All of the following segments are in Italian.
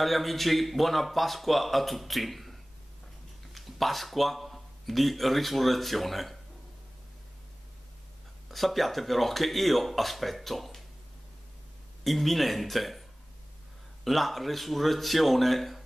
Cari amici, buona Pasqua a tutti. Pasqua di risurrezione. Sappiate però che io aspetto imminente la risurrezione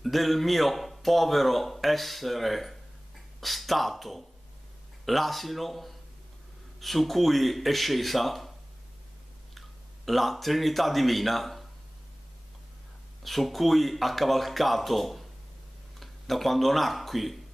del mio povero essere stato l'asino su cui è scesa la Trinità Divina su cui ha cavalcato da quando nacqui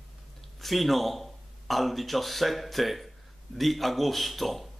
fino al 17 di agosto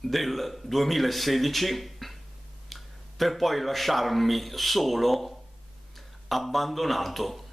del 2016 per poi lasciarmi solo abbandonato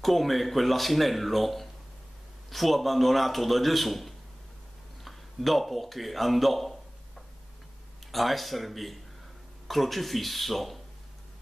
come quell'asinello fu abbandonato da Gesù dopo che andò a esservi crocifisso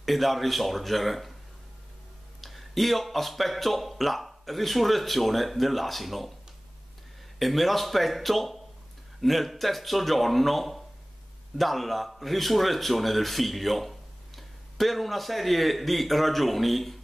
ed a risorgere. Io aspetto la risurrezione dell'asino e me l'aspetto nel terzo giorno dalla risurrezione del figlio per una serie di ragioni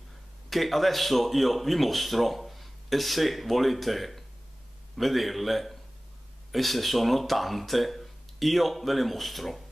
che adesso io vi mostro e se volete vederle e se sono tante io ve le mostro.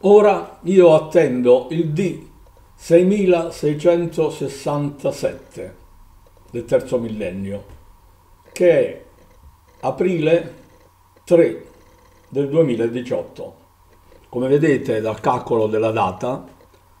Ora io attendo il D 6667 del terzo millennio, che è aprile 3 del 2018. Come vedete dal calcolo della data,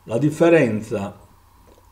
la differenza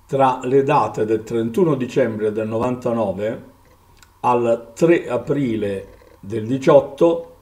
tra le date del 31 dicembre del 99 al 3 aprile del 18,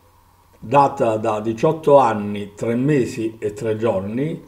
data da 18 anni, 3 mesi e 3 giorni,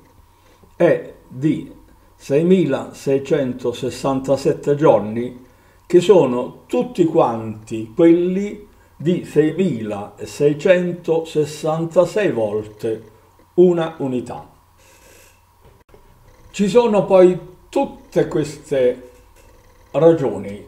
è di 6.667 giorni, che sono tutti quanti quelli di 6.666 volte una unità. Ci sono poi tutte queste ragioni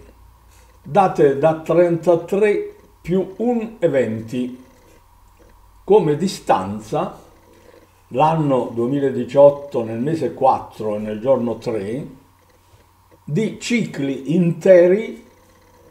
date da 33 più 1 eventi come distanza l'anno 2018 nel mese 4 e nel giorno 3 di cicli interi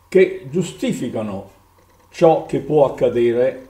che giustificano ciò che può accadere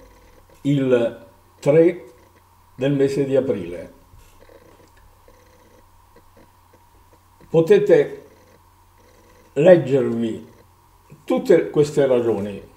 il 3 del mese di aprile. Potete leggervi tutte queste ragioni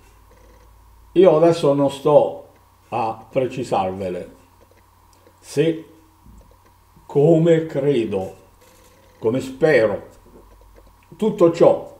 io adesso non sto a precisarvele. Se come credo come spero tutto ciò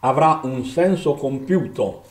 avrà un senso compiuto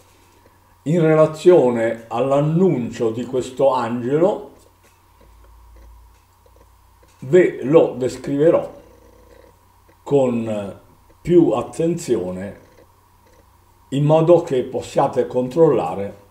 in relazione all'annuncio di questo angelo ve lo descriverò con più attenzione in modo che possiate controllare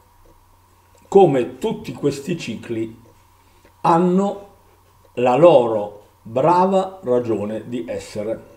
come tutti questi cicli hanno la loro brava ragione di essere.